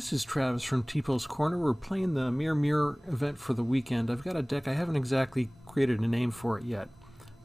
this is Travis from Tpull's Corner. We're playing the Mirror Mirror event for the weekend. I've got a deck. I haven't exactly created a name for it yet.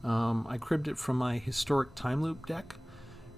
Um, I cribbed it from my historic time loop deck,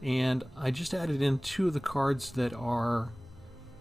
and I just added in two of the cards that are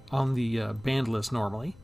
on the uh, banned list normally.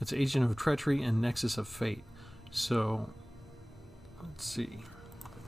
It's Agent of Treachery and Nexus of Fate. So, let's see.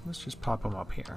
Let's just pop them up here.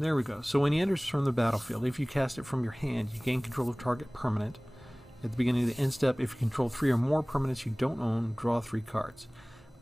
There we go. So when he enters from the battlefield, if you cast it from your hand, you gain control of target permanent. At the beginning of the end step, if you control three or more permanents you don't own, draw three cards.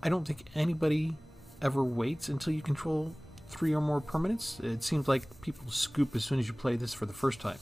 I don't think anybody ever waits until you control three or more permanents. It seems like people scoop as soon as you play this for the first time.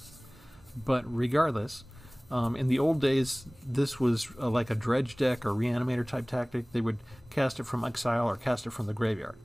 But regardless, um, in the old days, this was uh, like a dredge deck or reanimator type tactic. They would cast it from exile or cast it from the graveyard.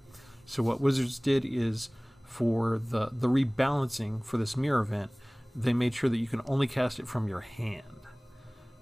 So what Wizards did is for the, the rebalancing for this mirror event, they made sure that you can only cast it from your hand.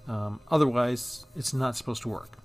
Um, otherwise, it's not supposed to work.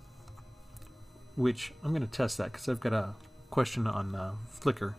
Which I'm going to test that because I've got a question on uh, Flicker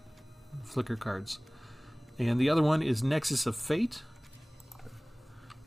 cards. And the other one is Nexus of Fate.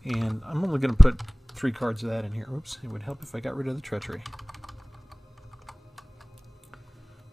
And I'm only going to put three cards of that in here. Oops, it would help if I got rid of the treachery.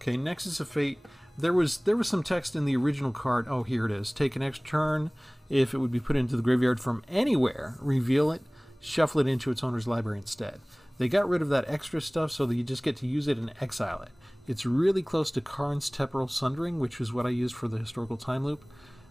Okay, Nexus of Fate there was there was some text in the original card. Oh, here it is. Take an extra turn. If it would be put into the graveyard from anywhere, reveal it, shuffle it into its owner's library instead. They got rid of that extra stuff so that you just get to use it and exile it. It's really close to Karn's Temporal Sundering, which is what I used for the historical time loop.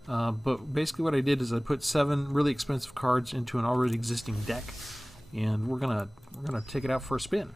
Uh, but basically, what I did is I put seven really expensive cards into an already existing deck, and we're gonna we're gonna take it out for a spin.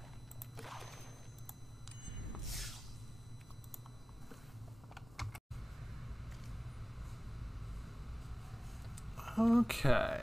Okay.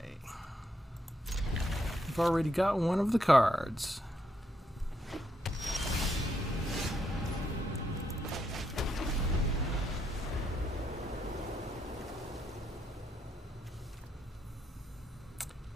I've already got one of the cards.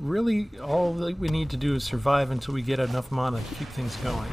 Really, all that we need to do is survive until we get enough mana to keep things going.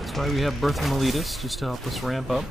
That's why we have Birth of Meletis, just to help us ramp up.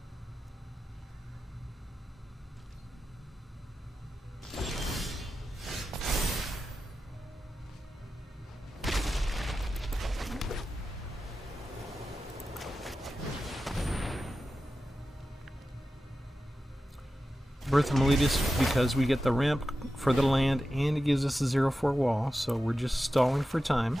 Of because we get the ramp for the land and it gives us a 0-4 wall, so we're just stalling for time.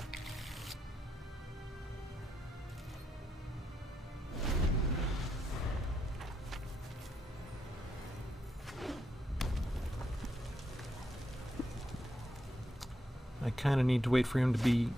I kind of need to wait for him to be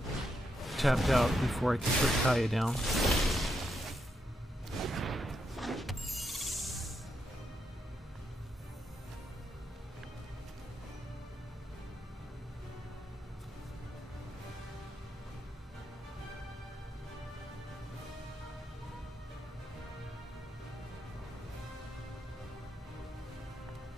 tapped out before I can put Kaya down.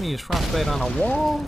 Gonna use frostbite on a wall.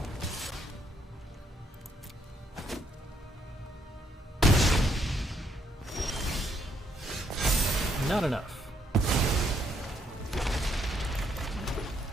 Not enough.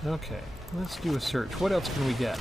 Okay, let's do a search. What else can we get?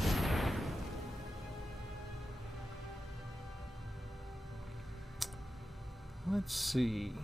Let's see.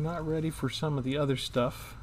We're not ready for some of the other stuff.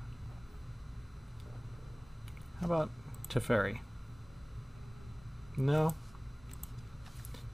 How about Teferi? No.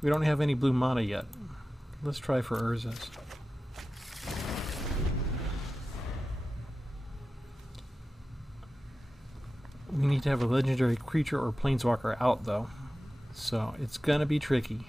We don't have any blue mana yet. Let's try for Urza's. We need to have a legendary creature or planeswalker out though. So it's gonna be tricky.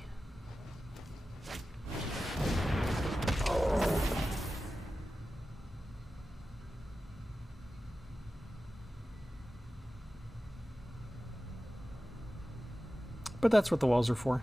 But that's what the walls are for.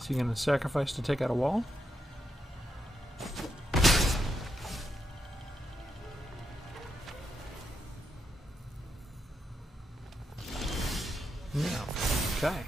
So you're going to sacrifice to take out a wall? No. Okay.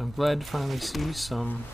I'm glad to finally see some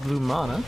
blue mana.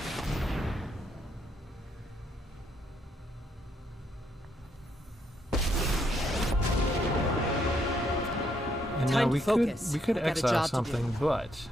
And now Time to we could we could I've exile job to do. something, but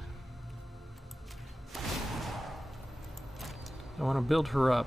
I want to build her up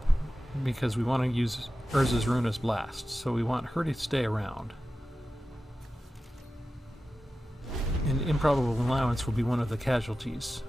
because we want to use Urza's Ruinous Blast, so we want her to stay around. And Improbable Alliance will be one of the casualties.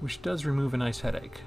Which does remove a nice headache.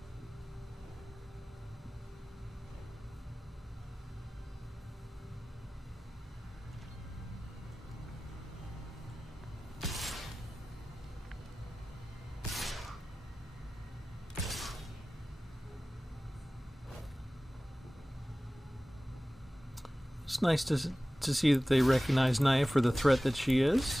It's nice to, to see that they recognize Kaya for the threat that she is.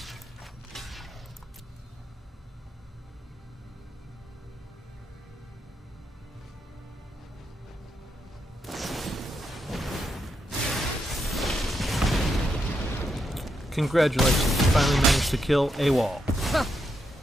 Congratulations, you finally managed to kill a wall.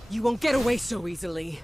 You won't get away so easily.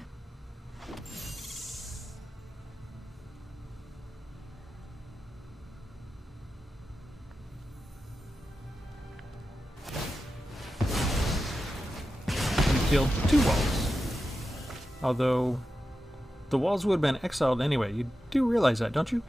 Killed two walls. Although, the walls would have been exiled anyway. You do realize that, don't you?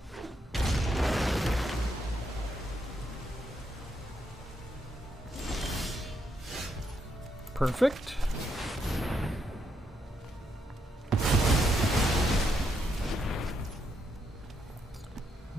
Perfect.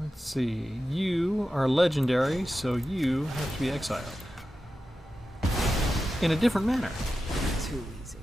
Let's see. You are legendary, so you have to be exiled. In a different manner. Too easy.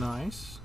Nice.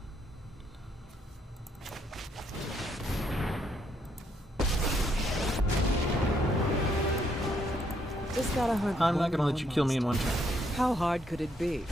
Just gotta hunt. I'm not gonna let you kill me in one turn. How hard could it be?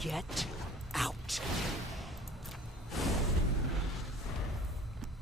Get out.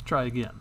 Try again.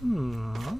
Hmm.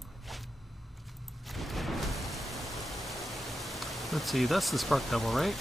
Let's see, that's the Spark Double, right?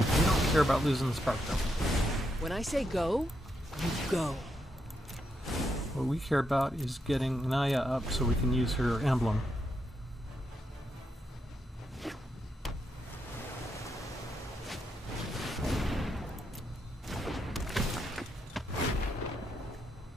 We don't care about losing the Spark Double. When I say go, you go. What we care about is getting Kaya up so we can use her emblem.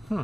Hmm.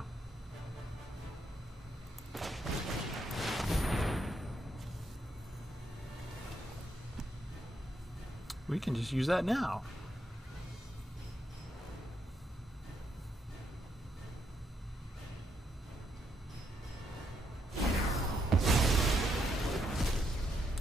We can just use that now.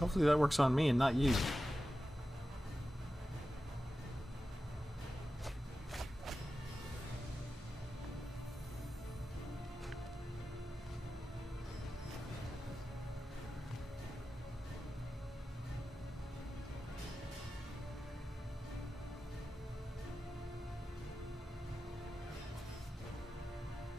Hopefully that works on me and not you.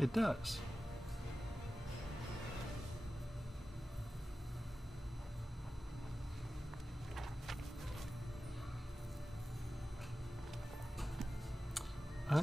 It does.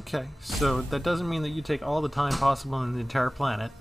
Okay, so that doesn't mean that you take all the time possible in the entire planet.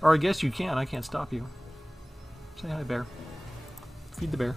Or I guess you can, I can't stop you. Say hi, bear. Feed the bear.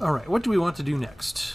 Alright, what do we want to do next?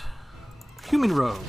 Human rogue.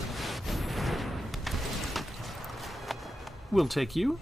We'll take you.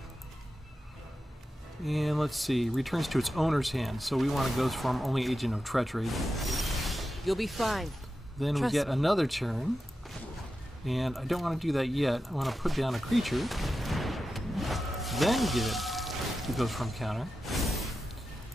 And let's see, returns to its owner's hand. So we want to Ghost Form only Agent of Treachery. You'll be fine. Then Trust we get me. another turn. And I don't want to do that yet. I want to put down a creature. Then get it to Ghost Form counter.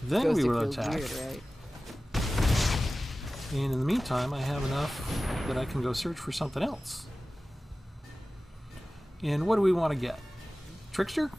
Then we will attack. weird, right? And in the meantime, I have enough that I can go search for something else. And what do we want to get? Trickster?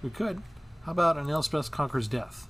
We could. How about an Elspeth Conquers Death?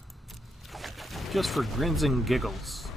Just for grins and giggles.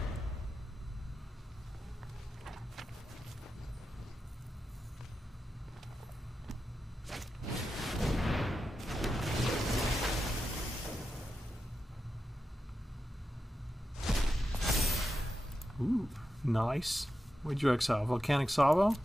Ooh, nice. What'd you exile? Volcanic Salvo?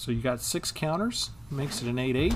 So you got six counters, makes it an 8 8.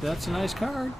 That's a nice card.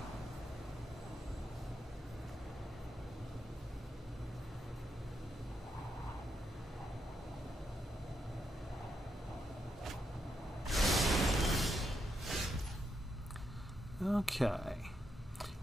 Okay.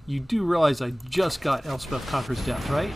You do realize I just got Elspeth Conquers Death, right?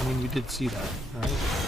I mean, you did see that, right?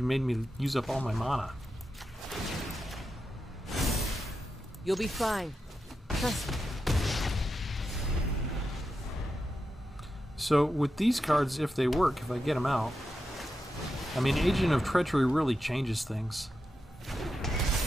You made me use up all my mana. You'll be fine. Trust me. So with these cards, if they work, if I get them out, I mean, Agent of Treachery really changes things.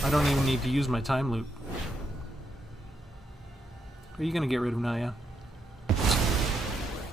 I don't even need to use my time loop. Are you gonna get rid of Kaya?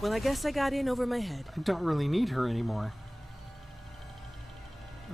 Well, I guess I got in over my head. I don't really need her anymore.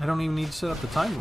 I don't even need to set up the time.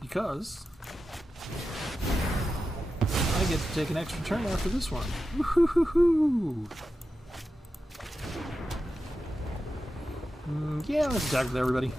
Because I get to take an extra turn after this one. Mm, yeah, let's attack with everybody.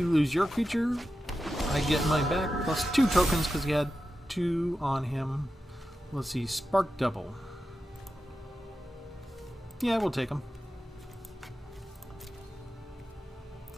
You lose your creature. I get mine back plus two tokens because he had two on him. Let's see, Spark Double. Yeah, we'll take him.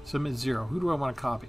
Submit zero. Who do I want to copy?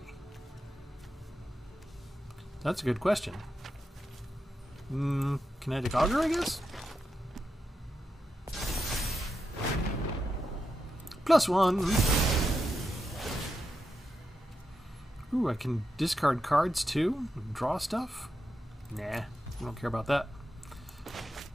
That's a good question. Mm, Kinetic Augur, I guess? Plus one. Ooh, I can discard cards too? Draw stuff? Nah, I don't care about that.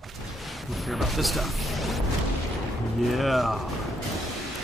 I don't care about this stuff. Yeah.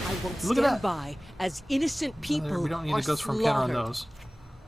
I won't Look at that. by as innocent people we don't need to go from counter on those.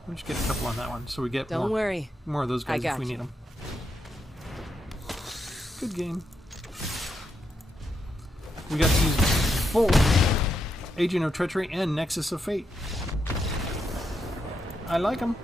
We'll just get a couple on that one so we get Don't more, worry. more of those guys if we you. need them. Good game. We got to use full Agent of Treachery and Nexus of Fate. I like them.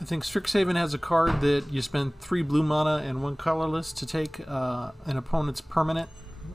I think Strixhaven has a card that you spend three blue mana and one colorless to take uh, an opponent's permanent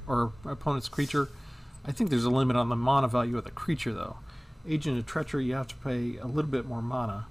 or opponent's creature. I think there's a limit on the mana value of the creature, though. Agent of Treachery, you have to pay a little bit more mana.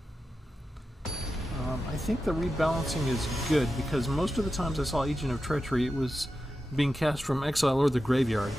Um, I think the rebalancing is good because most of the times I saw Agent of Treachery, it was being cast from exile or the graveyard.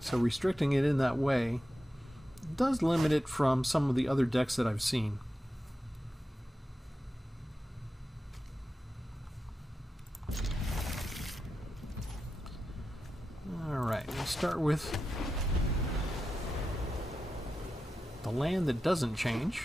So restricting it in that way does limit it from some of the other decks that I've seen. Alright, we'll start with the land that doesn't change.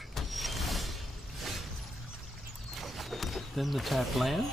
Then the tap land.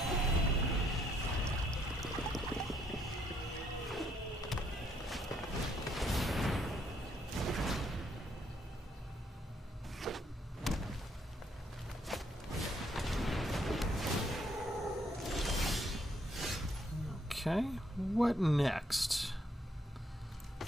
Okay, what next?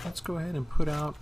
Let's go ahead and put out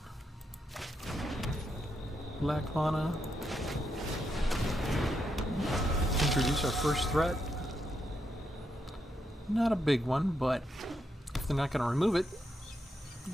Black Mana. Introduce our first threat. Not a big one, but if they're not going to remove it,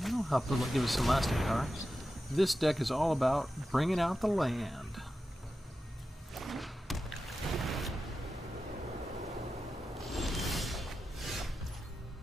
it'll help them give us some lasting power. This deck is all about bringing out the land.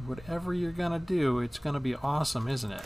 Whatever you're going to do, it's going to be awesome, isn't it?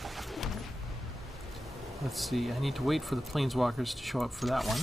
Let's see, I need to wait for the planeswalkers to show up for that one.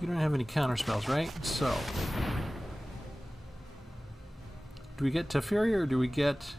You don't have any counter spells, right? So, do we get Teferi or do we get...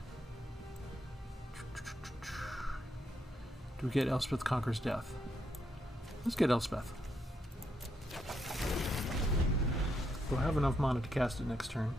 Do we get Elspeth Conquers Death? Let's get Elspeth. We'll have enough mana to cast it next turn.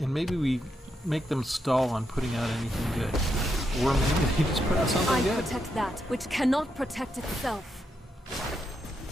And maybe we make them stall on putting out anything good. Or maybe they just put out something I good. protect that which cannot protect itself.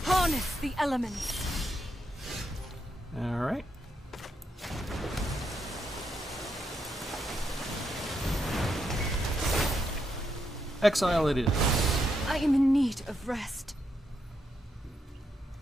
Harness the elements. Alright. Exile it is. I am in need of rest.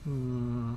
Hmm.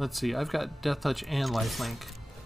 Let's see, I've got Death Touch and Lifelink.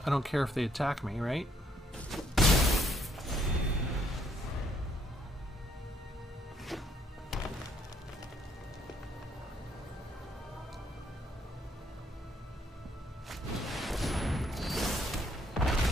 I don't care if they attack me, right?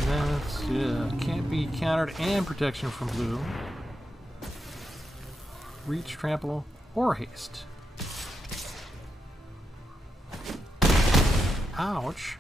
That's, uh, can't be countered and protection from blue. Reach, trample, or haste. Ouch.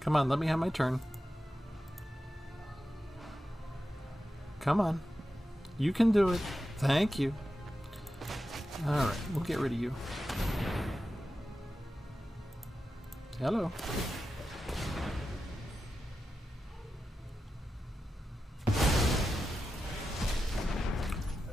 Come on, let me have my turn. Come on. You can do it. Thank you. Alright, we'll get rid of you. Hello.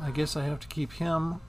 I guess I have to keep him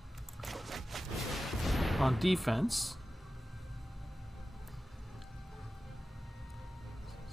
on defense.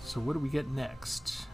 So what do we get next?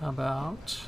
How about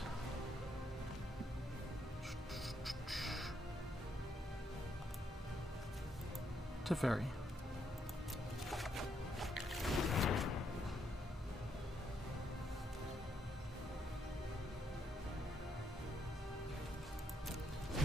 Teferi?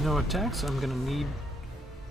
No attacks, I'm gonna need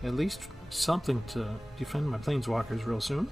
at least something to defend my planeswalkers real soon.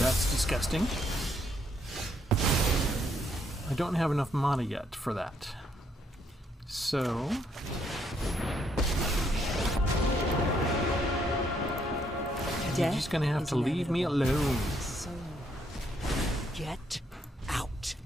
That's disgusting. I don't have enough mana yet for that. So... You're just gonna have to leave me alone. So, get out.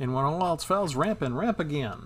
And when all else fails, ramp and ramp again.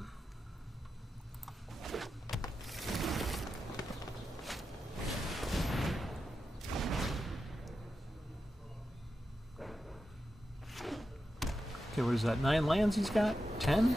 Okay, what is that? Nine lands he's got? Ten?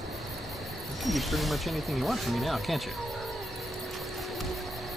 You can do pretty much anything you want from me now, can't you?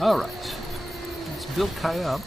Alright. Let's build Kai up.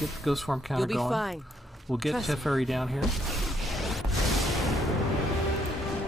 Get the Ghost Form counter You'll be going. fine. We'll get Trust me. Teferi down here.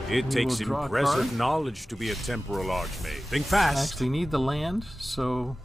It We takes will draw a impressive knowledge to be a temporal archmage. Think fast. actually need the land, so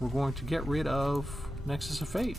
we're going to get rid of Nexus of Fate.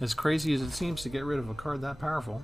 As crazy as it seems to get rid of a card that powerful,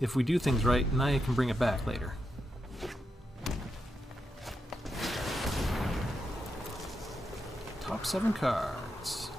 if we do things right, Kaya can bring it back later. Top seven cards.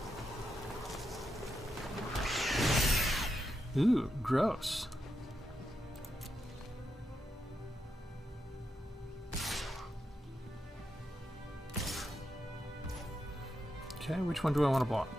Ooh, gross. Okay, which one do I want to block?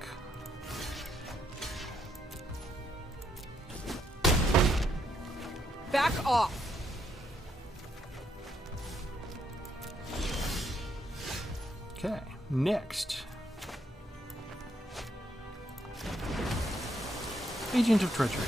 Back off! Okay, next. Agent of Treachery.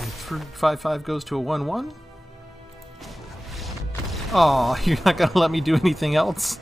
And 5-5 goes to a 1-1. Oh, you're not going to let me do anything else?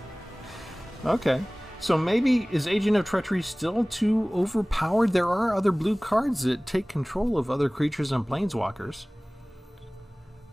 Okay. So maybe is Agent of Treachery still too overpowered? There are other blue cards that take control of other creatures and planeswalkers.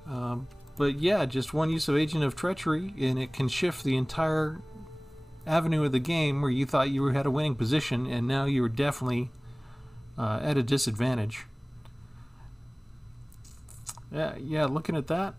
Um, but yeah, just one use of Agent of Treachery, and it can shift the entire avenue of the game where you thought you had a winning position, and now you're definitely uh, at a disadvantage. Yeah, yeah. Looking at that,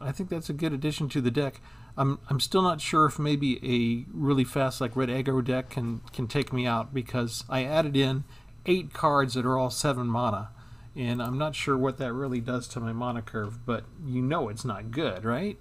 I think that's a good addition to the deck. I'm I'm still not sure if maybe a really fast like red aggro deck can can take me out because I added in eight cards that are all seven mana, and I'm not sure what that really does to my mana curve. But you know it's not good, right?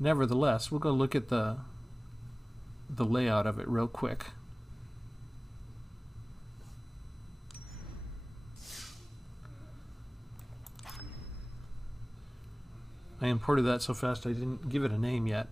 Nevertheless, we'll go look at the the layout of it real quick. I imported that so fast I didn't give it a name yet.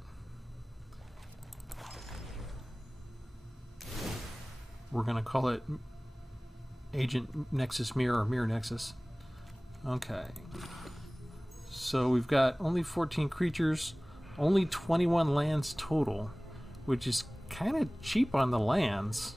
We're going to call it Agent Nexus Mirror or Mirror Nexus. Okay. So we've got only 14 creatures, only 21 lands total, which is kind of cheap on the lands.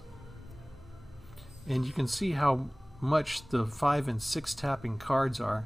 And you can see how much the 5 and 6 tapping cards are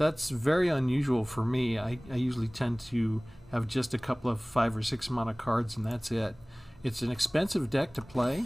that's very unusual for me. I, I usually tend to have just a couple of five or six mana cards and that's it. It's an expensive deck to play,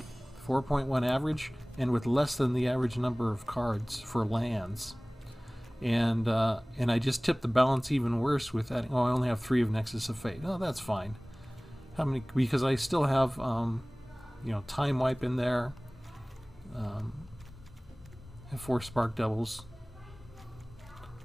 4.1 average, and with less than the average number of cards for lands. And uh, and I just tipped the balance even worse with adding. Oh, I only have three of Nexus of Fate. Oh, that's fine. How many? Because I still have, um, you know, Time Wipe in there. Um, and four Spark Doubles.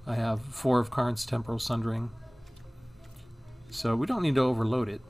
I have four of Karn's Temporal Sundering. So we don't need to overload it.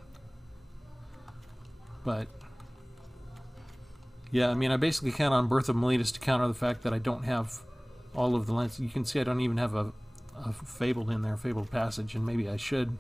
But, yeah, I mean, I basically count on Birth of Meletis to counter the fact that I don't have all of the lands. You can see I don't even have a, a Fabled in there, Fabled Passage, and maybe I should,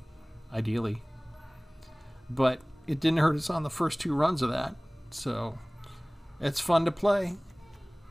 ideally. But it didn't hurt us on the first two runs of that. So, it's fun to play.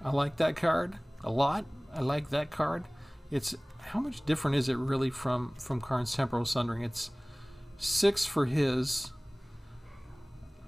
I like that card a lot. I like that card. It's how much different is it really from from Karn's Temporal Sundering? It's six for his.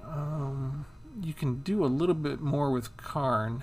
Um, you can do a little bit more with Karn,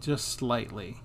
just slightly,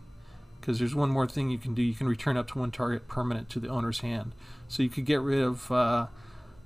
because there's one more thing you can do. You can return up to one target permanent to the owner's hand. So you could get rid of uh,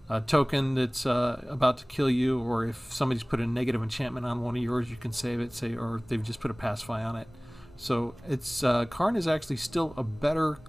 a token that's uh, about to kill you, or if somebody's put a negative enchantment on one of yours, you can save it. Say, or they've just put a pacify on it. So it's uh, Karn is actually still a better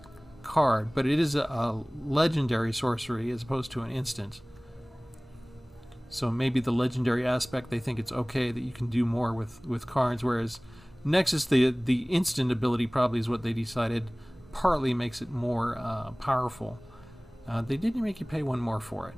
card, but it is a, a legendary sorcery as opposed to an instant. So maybe the legendary aspect, they think it's okay that you can do more with, with cards, whereas Nexus, the the instant ability probably is what they decided partly makes it more uh, powerful. Uh, they didn't make you pay one more for it.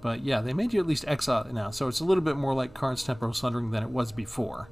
But yeah, they made you at least exile it now, so it's a little bit more like Karn's Temporal Sundering than it was before.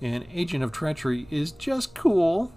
And Agent of Treachery is just cool.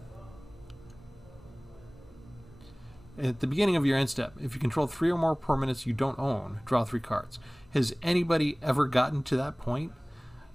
At the beginning of your end step, if you control three or more permanents you don't own, draw three cards. Has anybody ever gotten to that point?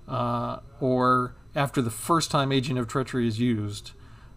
Uh, or after the first time Agent of Treachery is used?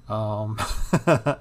Um,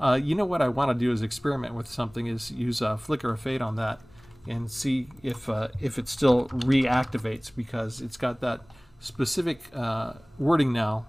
uh, you know what I want to do is experiment with something, is use a Flicker of Fate on that and see if uh, if it still reactivates because it's got that specific uh, wording now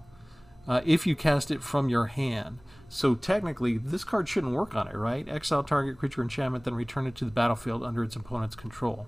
uh, if you cast it from your hand. So technically, this card shouldn't work on it, right? Exile target creature enchantment, then return it to the battlefield under its opponent's control,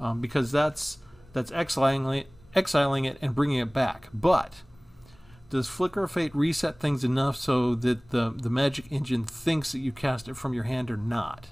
um, because that's that's exiling it, exiling it and bringing it back. But does Flicker of Fate reset things enough so that the the Magic Engine thinks that you cast it from your hand or not?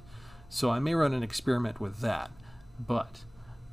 So I may run an experiment with that, but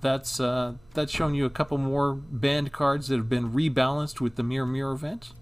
that's uh, that's shown you a couple more banned cards that have been rebalanced with the Mirror Mirror event.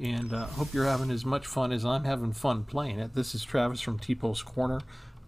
And uh, hope you're having as much fun as I'm having fun playing it. This is Travis from Tpull's Corner,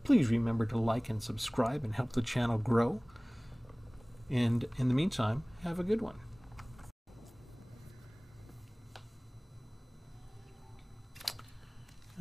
Please remember to like and subscribe and help the channel grow. And in the meantime, have a good one.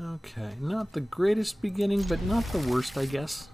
Okay, not the greatest beginning, but not the worst, I guess.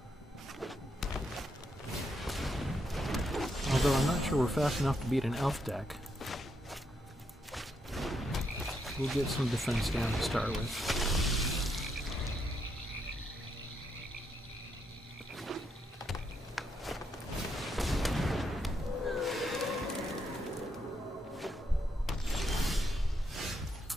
Although I'm not sure we're fast enough to beat an elf deck. We'll get some defense down to start with.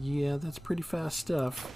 Yeah, that's pretty fast stuff.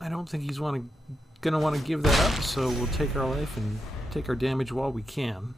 I don't think he's want to, gonna want to give that up, so we'll take our life and take our damage while we can.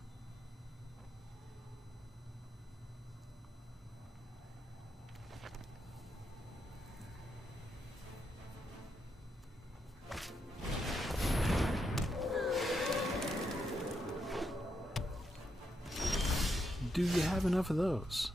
Do you have enough of those?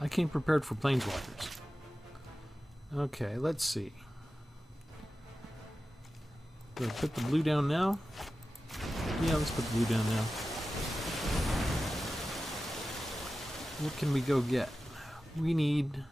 I came prepared for planeswalkers. Okay, let's see. Do I put the blue down now? Yeah, let's put the blue down now. What can we go get? We need...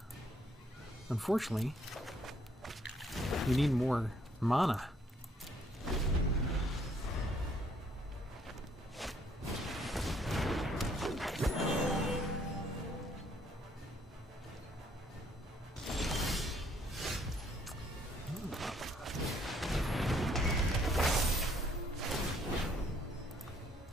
Unfortunately, we need more mana.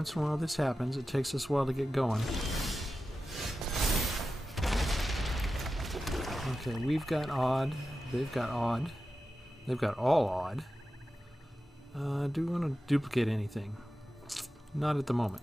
Once in a while this happens. It takes us a while to get going. Okay, we've got odd. They've got odd. They've got all odd. Uh, do we want to duplicate anything? Not at the moment.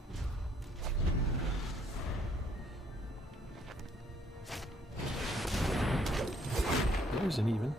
There's an even.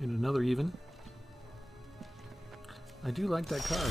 And another even. I do like that card.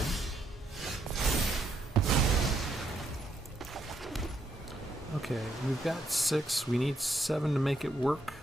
Okay, we've got six. We need seven to make it work.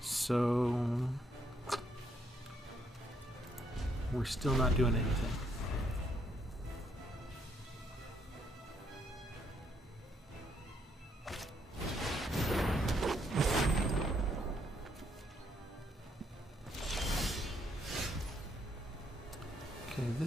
So... We're still not doing anything.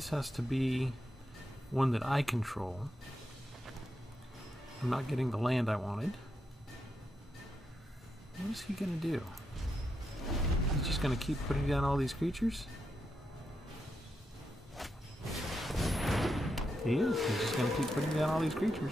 This has to be one that I control. I'm not getting the land I wanted. What is he gonna do? He's just gonna keep putting down all these creatures? He is. He's just gonna keep putting down all these creatures.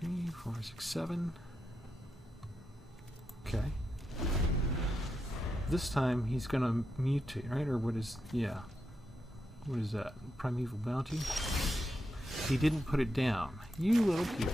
Three, four, six, seven. This time he's gonna mutate, right? Or what is, yeah. What is that? Primeval Bounty? He didn't put it down. You little puke.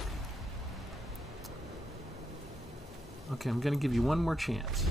Okay, I'm gonna give you one more chance.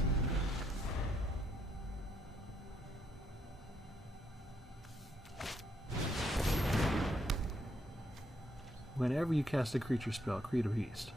Whenever you cast a creature spell, create a beast.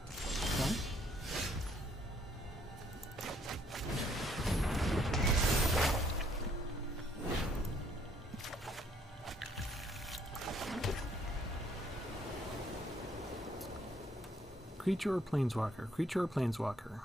Creature or planeswalker? Creature or planeswalker?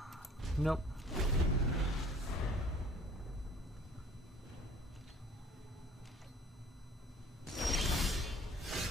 Nope.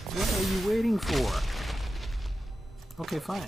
What are you waiting for? Okay, fine.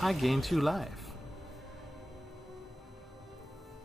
I gain two life.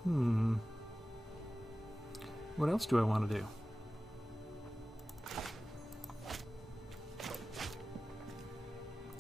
Hmm. What else do I want to do?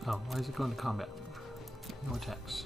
Oh, why is it going to combat? No attacks.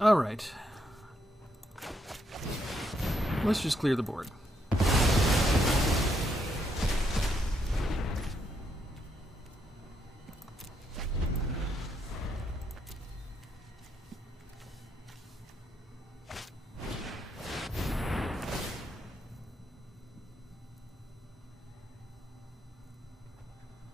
Alright. Let's just clear the board.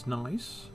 That's nice.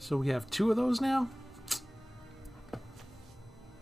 So we have two of those now?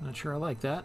Not sure I like that.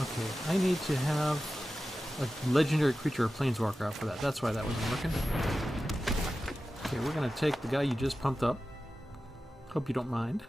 Okay, I need to have a legendary creature or planeswalker out for that. That's why that wasn't working. Okay, we're gonna take the guy you just pumped up. Hope you don't mind.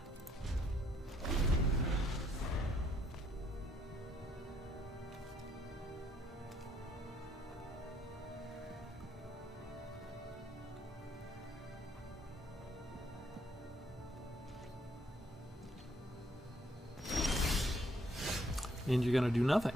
And you're gonna do nothing.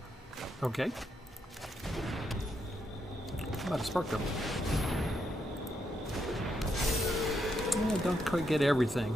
Okay. How about a spark double? Yeah, don't quite get everything.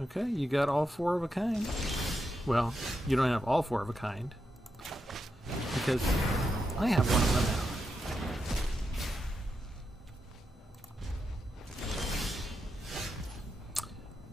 Okay, you got all four of a kind. Well, you don't have all four of a kind. Because I have one of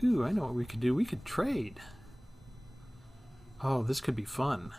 them now. Ooh, I know what we could do. We could trade. Oh, this could be fun.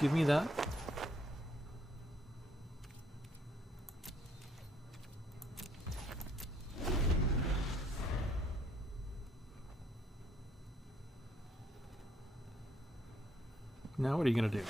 Give me that. Now what are you going to do?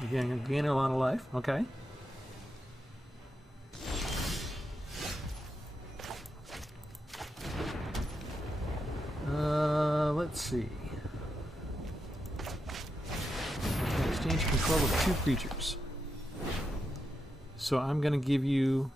You're going to gain a lot of life? Okay. Uh, let's see. exchange control of two creatures. So I'm going to give you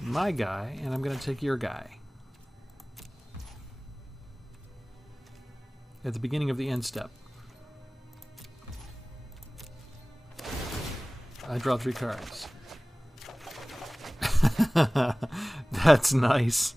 my guy, and I'm going to take your guy. At the beginning of the end step. I draw three cards. That's nice.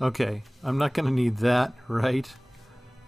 Okay, I'm not going to need that, right?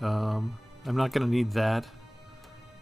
Um, I'm not going to need that.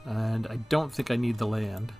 And I don't think I need the land.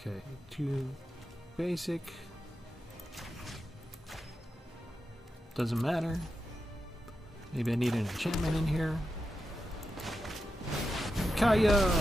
Okay, two basic. Doesn't matter. Maybe I need an enchantment in here. Kaya!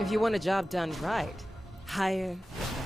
If you want a job done right, hire.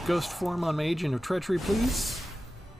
Ghost form on my agent of treachery, please.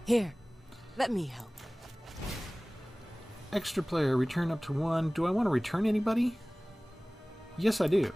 Here, let me help. Extra player, return up to one. Do I want to return anybody? Yes, I do.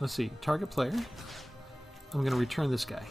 Let's see, target player. I'm going to return this guy.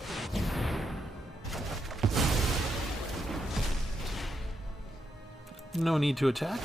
No need to attack.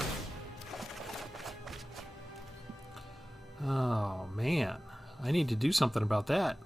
Oh, man. I need to do something about that.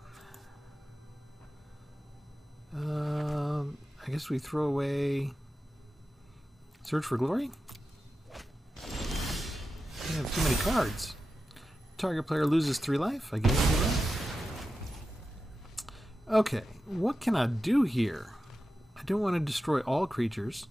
Um, I guess we throw away Search for Glory? We have too many cards. Target player loses three life. I gain three life. Okay, what can I do here? I don't want to destroy all creatures.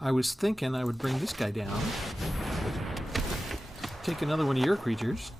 I was thinking I would bring this guy down. Take another one of your creatures.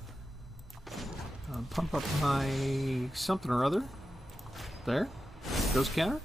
Uh, pump up my something or other. There. Ghost counter.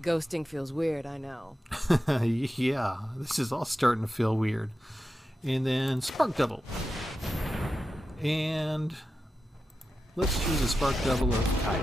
Ghosting feels weird, I know. yeah, this is all starting to feel weird. And then Spark Double. And let's choose a Spark Double of Kaya.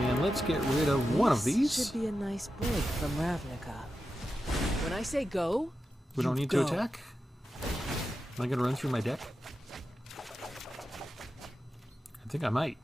And let's get rid of one of This these. Should be a nice break from Ravnica. When I say go, We don't need to go. attack. Am I going to run through my deck? I think I might.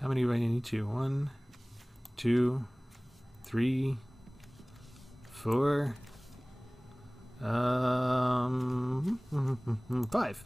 How many do I need to? One, two, three, four, um, five.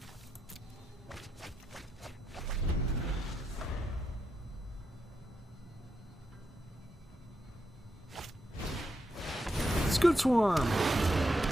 Scute Swarm!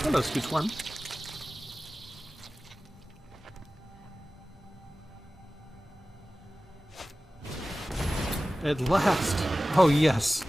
Hello, Scute Swarm. At last! Oh, yes.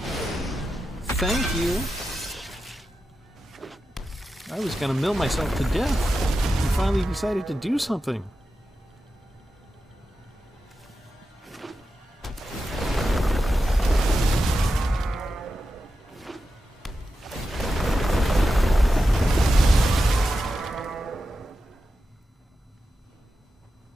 Thank you. I was gonna mill myself to death. You finally decided to do something.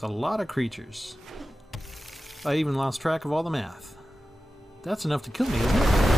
With a lot of creatures. I even lost track of all the math. That's enough to kill me, isn't it?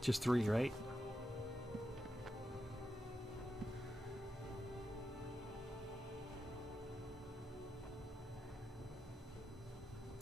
Just three, right?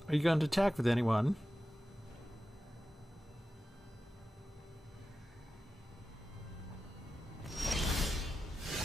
Are you going to attack with anyone?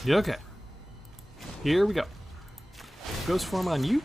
Okay. Here we go. Ghost form on you.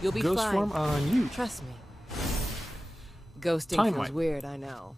you'll be Ghost fine. form on you. Trust me. Ghosting Time feels weird, I know.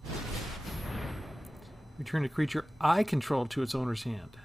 Return a creature I control to its owner's hand.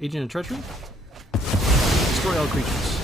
Agent of Treachery. Destroy all creatures.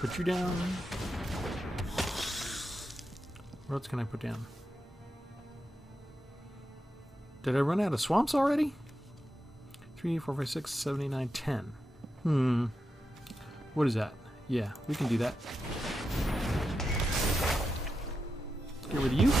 Put you down. What else can I put down? Did I run out of swamps already? 3, 4, 5, 6, 7, 8, 9, 10. Hmm. What is that? Yeah, we can do that. Let's get rid of you.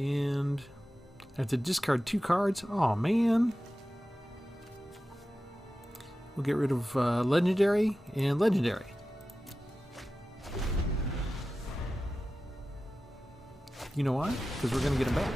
And I have to discard two cards. Oh man. We'll get rid of uh, legendary and legendary. You know why? Because we're going to get them back.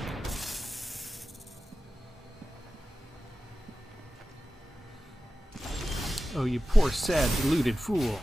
Oh, you poor, sad, deluded fool.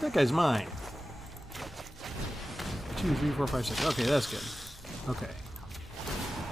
That guy's mine. Two, three, four, five, six. Okay, that's good. Okay.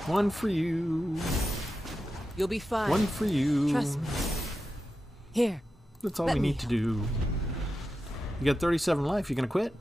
One for you. You'll be fine. One for you. Trust me. Here. That's all Let we need to do. You got 37 life. You gonna quit?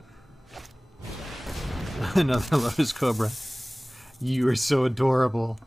Another Lotus Cobra. You are so adorable.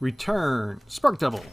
Return. Spark Double.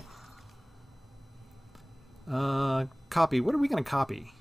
Uh, copy. What are we gonna copy?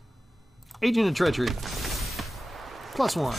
Agent of Treachery. Plus one.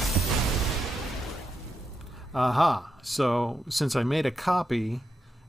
Aha. So, since I made a copy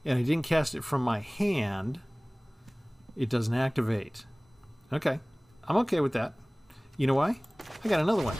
and I didn't cast it from my hand, it doesn't activate. Okay. I'm okay with that. You know why? I got another one.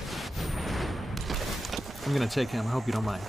I'm going to take him. I hope you don't mind.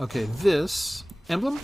Okay, this emblem.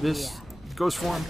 This Yeah. ghost form.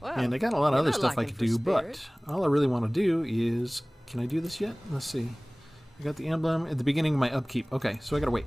Wow. And I got a lot of other stuff I could for do, but all I really want to do is. Can I do this yet? Let's see. I got the emblem at the beginning of my upkeep. Okay, so I gotta wait.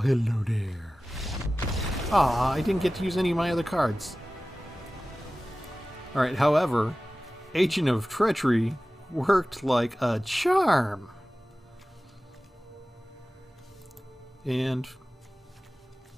Hello there. Aw, I didn't get to use any of my other cards. Alright, however, Agent of Treachery worked like a charm. And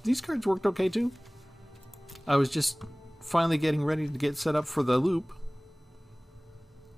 these cards worked okay too. I was just finally getting ready to get set up for the loop.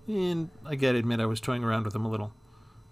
And I gotta admit, I was toying around with them a little.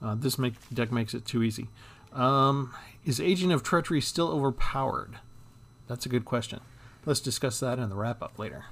Uh, this make, deck makes it too easy. Um, is Agent of Treachery still overpowered? That's a good question. Let's discuss that in the wrap up later.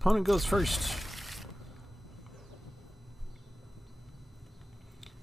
Opponent goes first.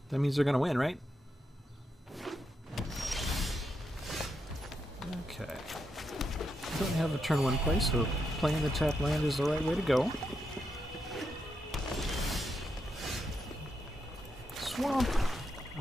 That means they're going to win, right? Okay. Don't have a turn one play, so playing the tap land is the right way to go. Swamp.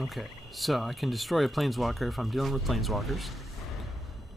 Okay, so I can destroy a planeswalker if I'm dealing with planeswalkers.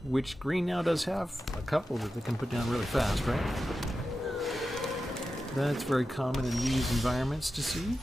Which green now does have a couple that they can put down really fast, right? That's very common in these environments to see.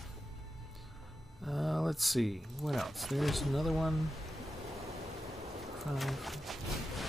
Uh, let's see. What else? There's another one. Five.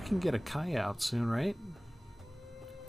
I can get a Kaya out soon, right?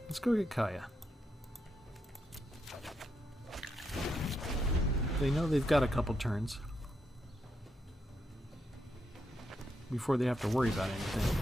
Let's go get Kaya. They know they've got a couple turns. Before they have to worry about anything.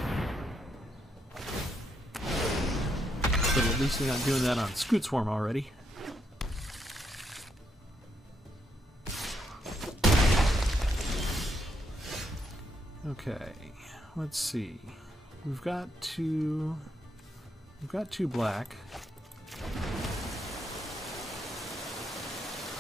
But at least they're not doing that on Scute Swarm already. Okay, let's see. We've got two. We've got two black.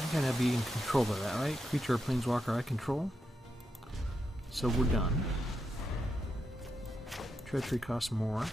I'm gonna be in control of that, right? Creature or planeswalker I control. So we're done. Treachery costs more.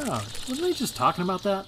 Oh, wasn't I just talking about that?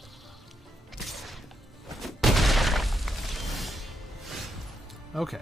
Okay.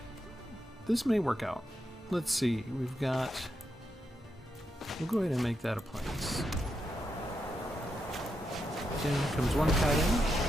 This may work out. Let's see. We've got... We'll go ahead and make that a place. Down comes one Kaiden.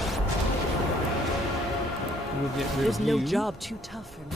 We'll get rid There's of no you. job too tough for me.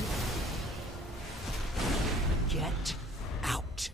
Get out.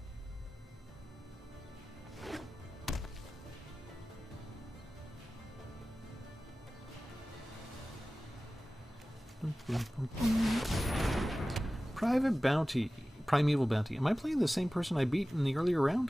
Private Bounty. Primeval Bounty. Am I playing the same person I beat in the earlier round?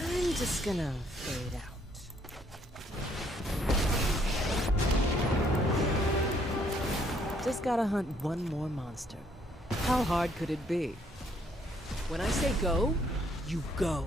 I'm just gonna fade out. Just gotta hunt one more monster. How hard could it be? When I say go, you go.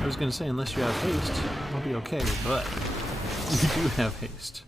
I was going to say, unless you have haste, I'll be okay, but you do have haste.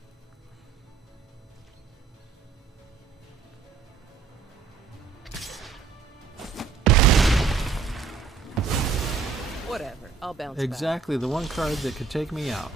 Whatever, I'll bounce back. Exactly the one card that could take me out.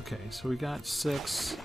Okay, so we got six.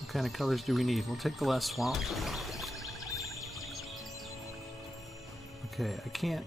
What kind of colors do we need? We'll take the last swamp. Okay, I can't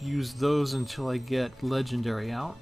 use those until I get legendary out.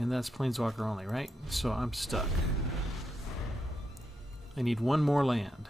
And that's Planeswalker only, right? So I'm stuck. I need one more land.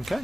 Okay.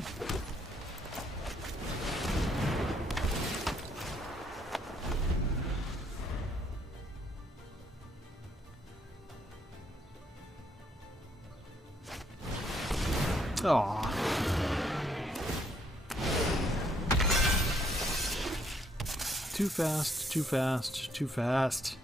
Fast, too fast, too fast.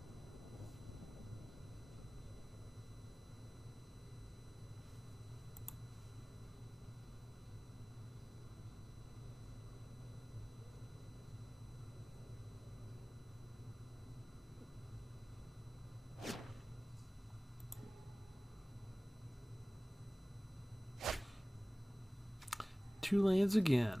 Two lands again.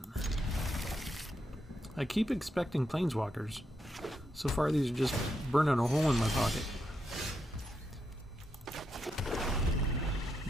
I keep expecting planeswalkers. So far, these are just burning a hole in my pocket.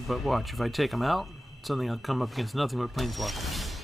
But watch, if I take them out, suddenly I'll come up against nothing but planeswalkers.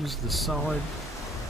Use the solid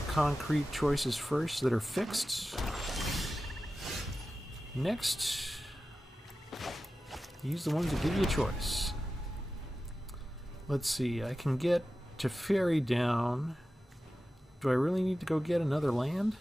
concrete choices first that are fixed. Next, use the ones that give you a choice. Let's see, I can get to Fairy down. Do I really need to go get another land?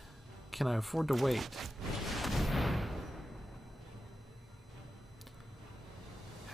Can I afford to wait?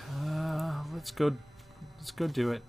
Uh, let's go. Let's go do it.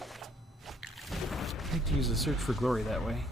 I hate to use the search for glory that way,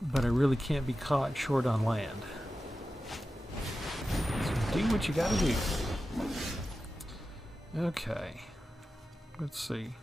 but I really can't be caught short on land. So do what you gotta do. Okay. Let's see.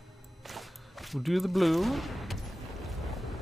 We'll do the blue.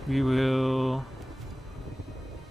We will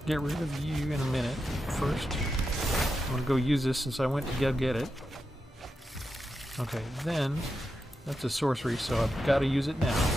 get rid of you in a minute first. I'm gonna go use this since I went to go get it. Okay, then that's a sorcery, so I've got to use it now.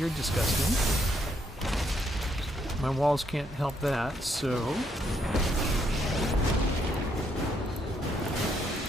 You're disgusting. My walls can't help that, so...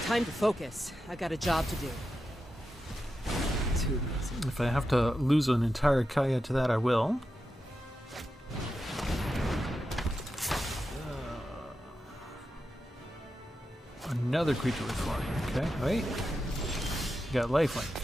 Time to focus. I got a job to do. If I have to lose an entire Kaya to that, I will. Uh, another creature with flying. Okay, wait. You got lifelink.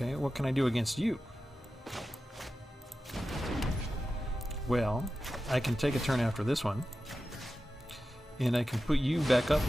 Okay, what can I do against you? Well, I can take a turn after this one. And I can put you back up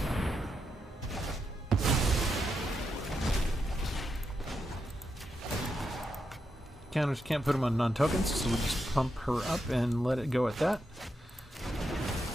counters can't put them on non-tokens, so we'll just pump her up and let it go at that.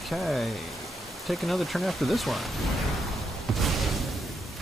Okay. Take another turn after this one.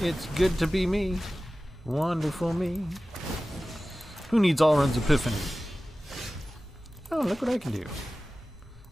It's good to be me. Wonderful me. Who needs Alrund's Epiphany? Oh, look what I can do.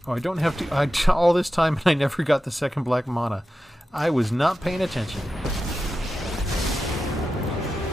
Oh, I don't have to... I, all this time and I never got the second black mana. I was not paying attention.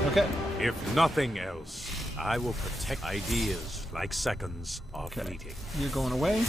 Okay. If nothing else, I will protect ideas like seconds are Okay. fleeting. You're going away.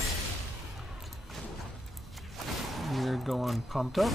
You're going pumped up.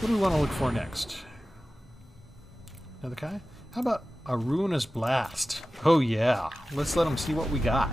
What do we want to look for next? Another guy? How about a ruinous blast? Oh yeah. Let's let them see what we got.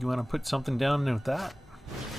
You want to put something down with that?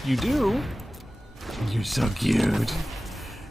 You do? You're so cute.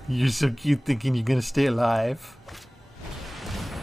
You're so cute thinking you're gonna stay alive.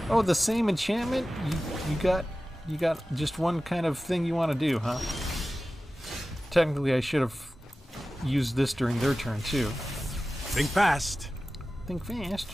Oh, the same enchantment? You, you got you got just one kind of thing you want to do, huh? Technically, I should have used this during their turn too. Think fast. Think fast.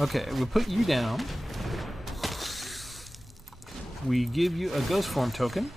Okay, we put you down. We give you a ghost form token.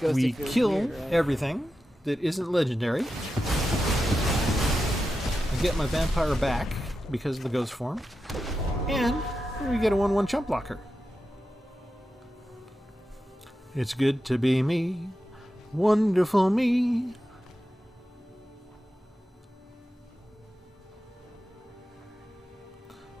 Ghost we kill weird, right? everything that isn't legendary. I get my vampire back because of the ghost form. And we get a 1 1 chump blocker. It's good to be me. Wonderful me.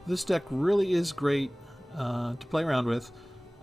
This deck really is great uh, to play around with,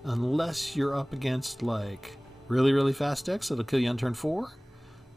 unless you're up against like really, really fast decks that'll kill you on turn four,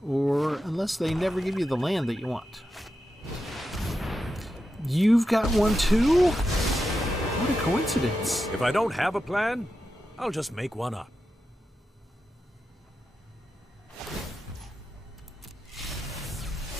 or unless they never give you the land that you want. You've got one too? What a coincidence. If I don't have a plan, I'll just make one up.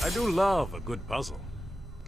I do love a good puzzle.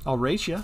I'll race you.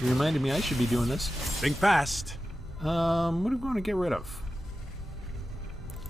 You reminded me I should be doing this. Think fast. Um, what do we want to get rid of?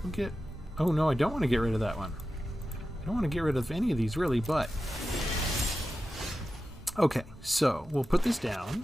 We'll get. Oh no, I don't want to get rid of that one. I don't want to get rid of any of these really, but. Okay, so we'll put this down.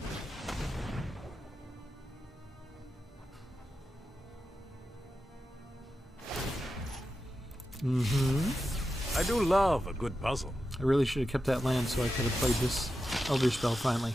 I do love a good puzzle. I really should have kept that land so I could have played this Elder spell finally.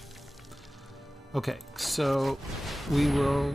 Okay, so we will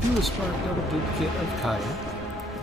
do a spark double duplicate of Kaya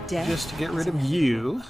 Death just to get rid of inevitable. you.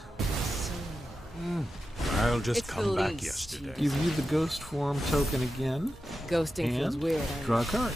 I'll just It's come back yesterday. Give you the ghost form token again Ghosting feels and weird. Draw a card.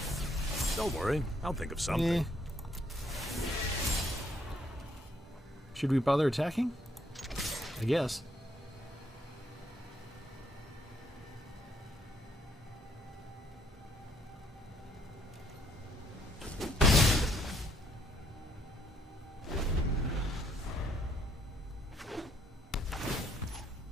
Don't worry, I'll think of something. Eh. Should we bother attacking? I guess.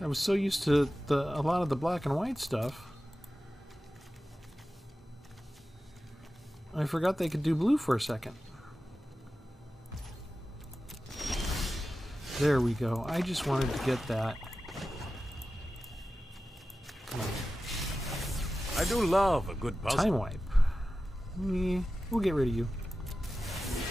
I was so used to the a lot of the black and white stuff. I forgot they could do blue for a second. There we go. I just wanted to get that. I do love a good puzzle. Time wipe. Eh, we'll get rid of you.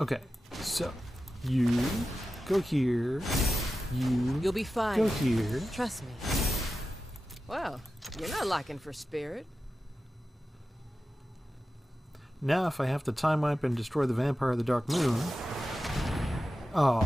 Okay, so you go here. You You'll be fine. go here. Trust me. Well, you're not lacking for spirit. Now, if I have to time wipe and destroy the Vampire of the Dire Moon. Oh,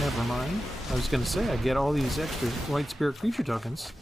never mind. I was going to say, I get all these extra White Spirit creature tokens.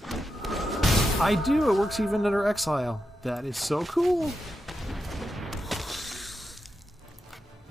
I do! It works even under Exile. That is so cool!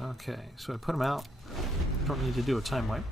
Okay, so I put them out. Don't need to do a time wipe.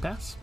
Pass.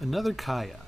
Another Kaya.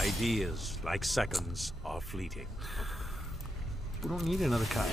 Ideas, like seconds, are fleeting. We don't need another Kaya.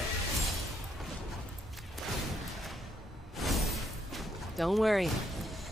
Don't worry.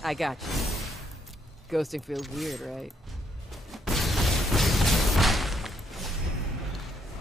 I got you. Ghosting feels weird, right?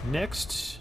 Next,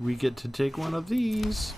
we get to take one of these.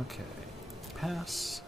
Okay. Pass.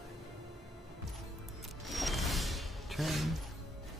Turn.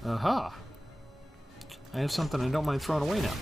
Aha! I have something I don't mind throwing away now.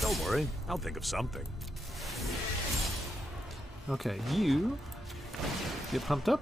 Don't worry, I'll think of something. Okay, you get pumped up.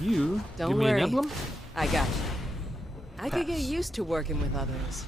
You Don't give me worry. an emblem. I got you. I could get used to working with others.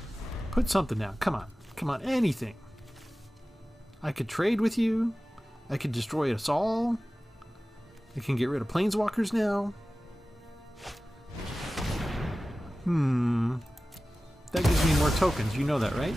Put something down. Come on. Come on. Anything. I could trade with you. I could destroy us all. I can get rid of planeswalkers now. Hmm. That gives me more tokens. You know that, right?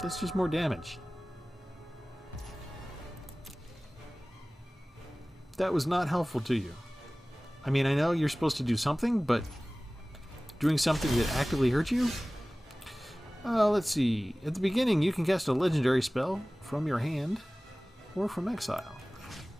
That's just more damage. That was not helpful to you. I mean, I know you're supposed to do something, but doing something that actively hurts you? Uh, let's see. At the beginning, you can cast a legendary spell from your hand or from exile.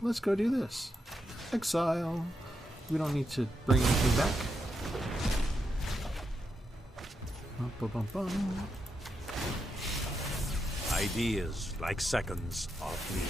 Let's go do this. Exile. We don't need to bring anything back. Bum, bum, bum, bum. Ideas, like seconds, are fleeting.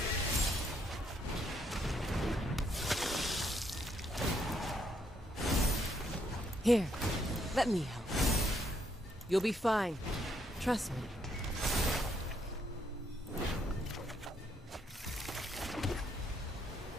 Here, let me help. You'll be fine. Trust me.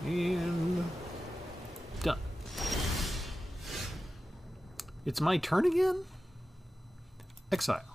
And It's my turn again? Exile.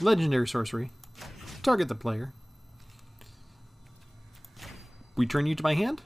Legendary sorcery. Target the player. Return you to my hand.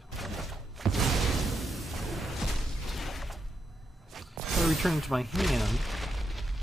By returning to my hand,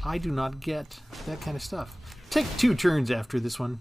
I do not get that kind of stuff. Take two turns after this one.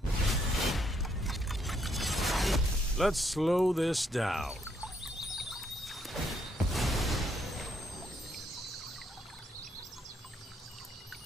Let's slow this down.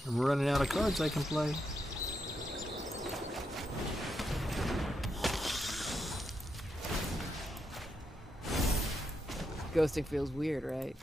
I'm running out of cards I can play. Ghosting feels weird, right?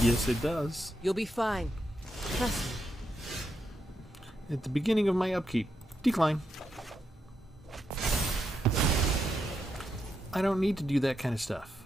Yes, it does. You'll be fine. Trust me. At the beginning of my upkeep. Decline. I don't need to do that kind of stuff.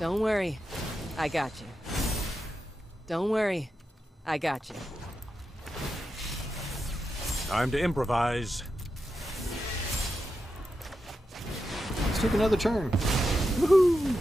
Don't worry. I got you. Don't worry. I got you. Time to improvise. Let's take another turn. Woohoo!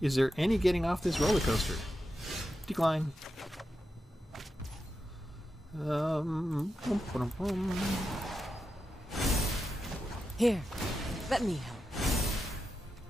Is there any getting off this roller coaster? Decline. Um. bum, bum, bum. Here, let me help.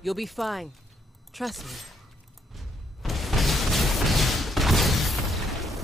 You'll be fine. Trust me.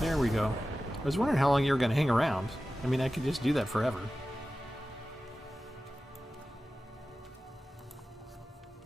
There we go. I was wondering how long you were going to hang around. I mean, I could just do that forever.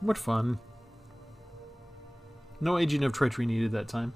What fun. No agent of treachery needed that time.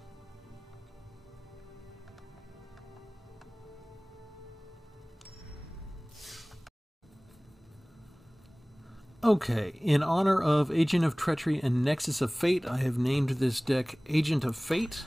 Okay, in honor of Agent of Treachery and Nexus of Fate, I have named this deck Agent of Fate,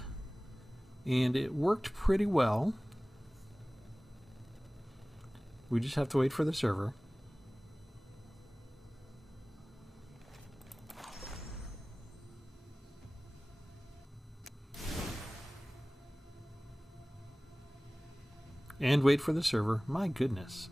and it worked pretty well. We just have to wait for the server. And wait for the server. My goodness.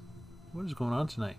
What is going on tonight?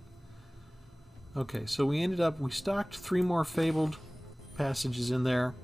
Okay, so we ended up, we stocked three more Fabled passages in there,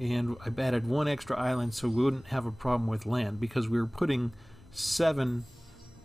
and I've added one extra island so we wouldn't have a problem with land because we were putting seven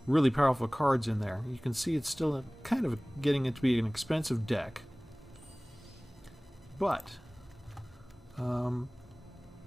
really powerful cards in there. You can see it's still kind of getting it to be an expensive deck. But, um,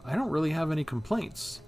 I don't really have any complaints.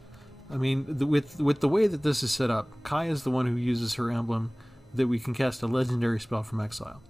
I mean, the, with with the way that this is set up, Kai is the one who uses her emblem that we can cast a legendary spell from exile.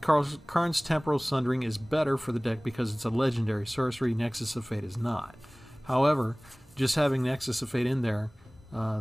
Karn's Temporal Sundering is better for the deck because it's a legendary sorcery. Nexus of Fate is not. However, just having Nexus of Fate in there uh,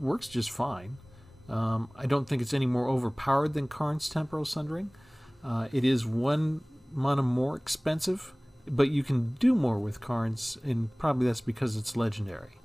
works just fine. Um, I don't think it's any more overpowered than Karn's Temporal Sundering. Uh, it is one mana more expensive, but you can do more with Karn's, and probably that's because it's legendary.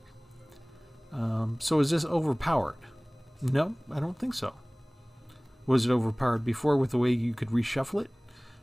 Um, so is this overpowered? No, I don't think so. Was it overpowered before with the way you could reshuffle it?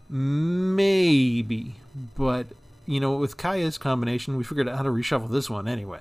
Maybe, but you know, with Kaya's combination, we figured out how to reshuffle this one anyway.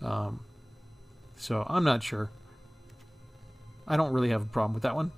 Um, so I'm not sure. I don't really have a problem with that one.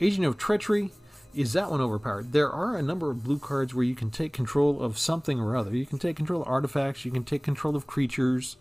Agent of Treachery, is that one overpowered? There are a number of blue cards where you can take control of something or other. You can take control of artifacts, you can take control of creatures.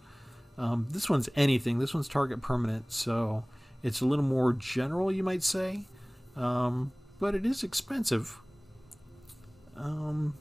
Um, this one's anything. This one's target permanent, so it's a little more general, you might say. Um, but it is expensive. Um,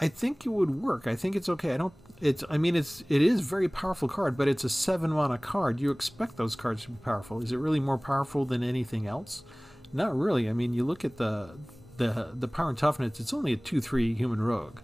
I think it would work. I think it's okay. I don't. It's. I mean, it's. It is very powerful card, but it's a seven mana card. You expect those cards to be powerful. Is it really more powerful than anything else? Not really. I mean, you look at the the the power and toughness. It's only a two three human rogue,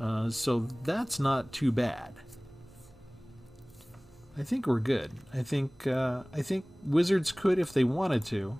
uh, so that's not too bad. I think we're good. I think uh, I think Wizards could, if they wanted to,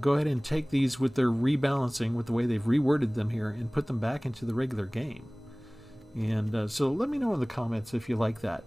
go ahead and take these with their rebalancing, with the way they've reworded them here, and put them back into the regular game. And uh, so, let me know in the comments if you like that.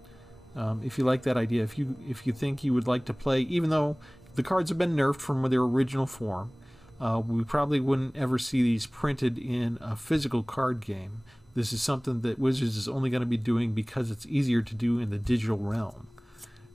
Um, if you like that idea, if you if you think you would like to play, even though the cards have been nerfed from their original form, uh, we probably wouldn't ever see these printed in a physical card game. This is something that Wizards is only going to be doing because it's easier to do in the digital realm.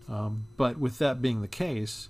Um, but with that being the case,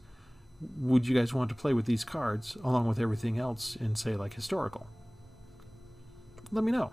would you guys want to play with these cards along with everything else in, say, like historical? Let me know.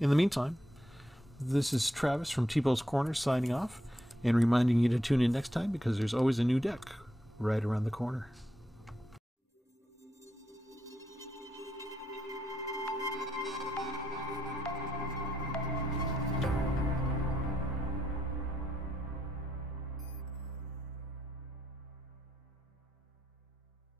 In the meantime, this is Travis from Tpull's Corner signing off and reminding you to tune in next time because there's always a new deck right around the corner.